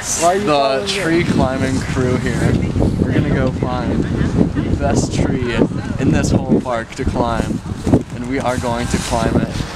It's Why are you the tree climbing crew here. We're gonna go find the best tree in this whole park to climb, and we are going to climb it.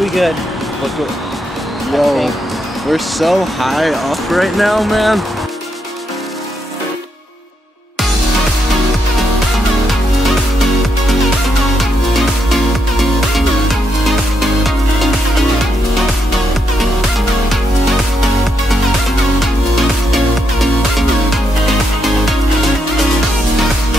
We good. Look at, yo, we're so high up right now, man.